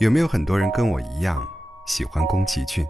有没有很多人跟我一样喜欢宫崎骏？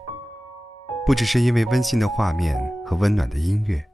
不只是因为温馨的画面和温暖的音乐，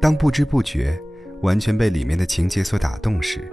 当不知不觉完全被里面的情节所打动时，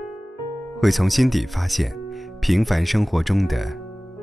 会从心底发现平凡生活中的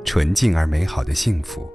纯净而美好的幸福。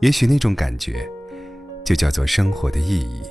也许那种感觉，就叫做生活的意义。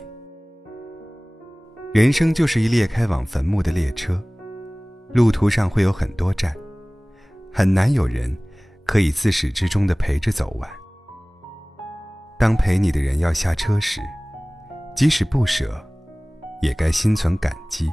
人生就是一列开往坟墓的列车，路途上会有很多站，很难有人可以自始至终的陪着走完。当陪你的人要下车时，即使不舍，也该心存感激，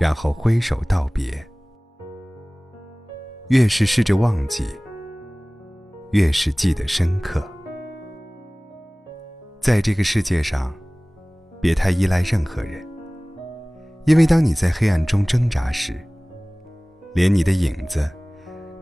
然后挥手道别。越是试着忘记，越是记得深刻。在这个世界上。别太依赖任何人，因为当你在黑暗中挣扎时，连你的影子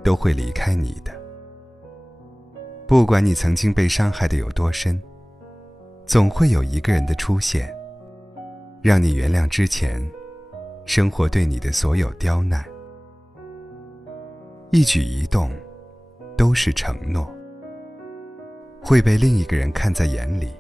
都会离开你的。不管你曾经被伤害的有多深，总会有一个人的出现，让你原谅之前生活对你的所有刁难。一举一动都是承诺，会被另一个人看在眼里。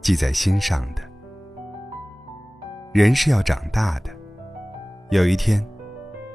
记在心上的。人是要长大的，有一天，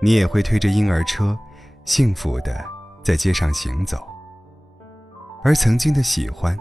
你也会推着婴儿车，幸福的在街上行走。而曾经的喜欢，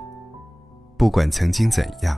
不管曾经怎样，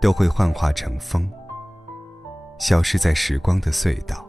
都会幻化成风，消失在时光的隧道。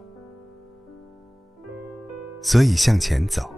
所以向前走，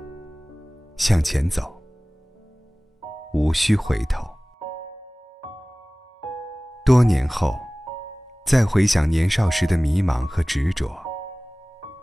向前走，无需回头。多年后，再回想年少时的迷茫和执着，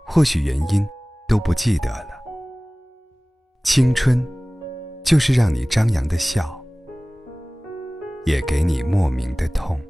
或许原因都不记得了。青春，就是让你张扬的笑，也给你莫名的痛。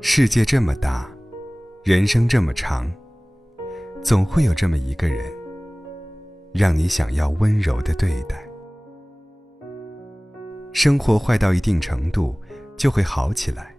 世界这么大，人生这么长，总会有这么一个人，让你想要温柔的对待。生活坏到一定程度，就会好起来。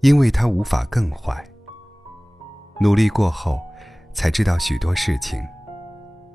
因为它无法更坏。努力过后，才知道许多事情，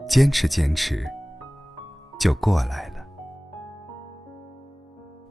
坚持坚持，就过来了。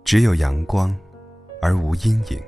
只有阳光，而无阴影；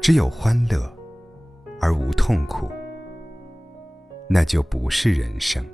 只有欢乐，而无痛苦。那就不是人生。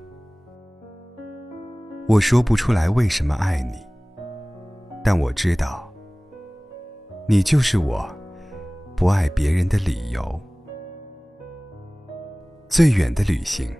我说不出来为什么爱你。但我知道，你就是我不爱别人的理由。最远的旅行，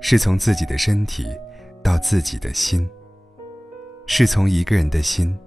是从自己的身体到自己的心，是从一个人的心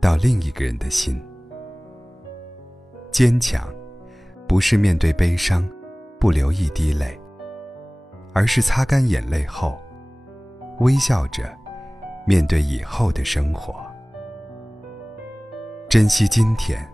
到另一个人的心。坚强，不是面对悲伤不流一滴泪，而是擦干眼泪后，微笑着面对以后的生活。珍惜今天，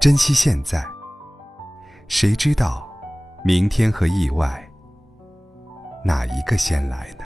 珍惜现在。谁知道，明天和意外，哪一个先来呢？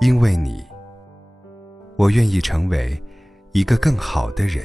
因为你，我愿意成为一个更好的人，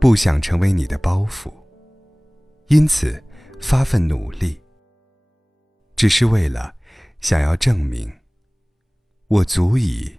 不想成为你的包袱，因此发奋努力，只是为了想要证明，我足以。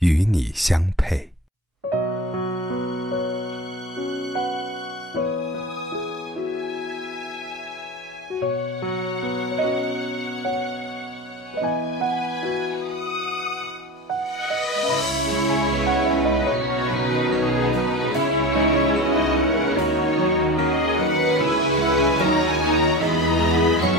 与你相配。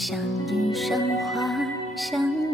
像一扇花香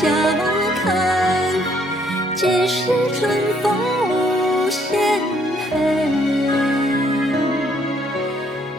笑看，皆是春风无限恨，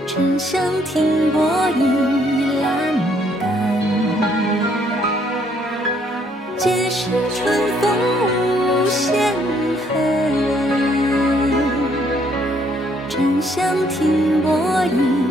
沉香停泊倚阑干。皆是春风无限恨。沉香停泊一。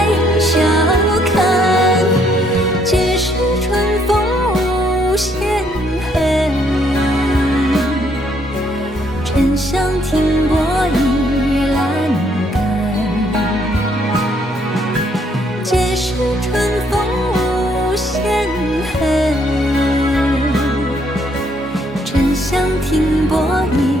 停泊倚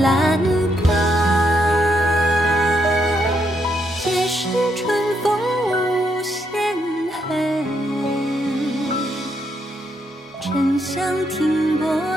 栏杆。皆是春风无限恨，沉香停泊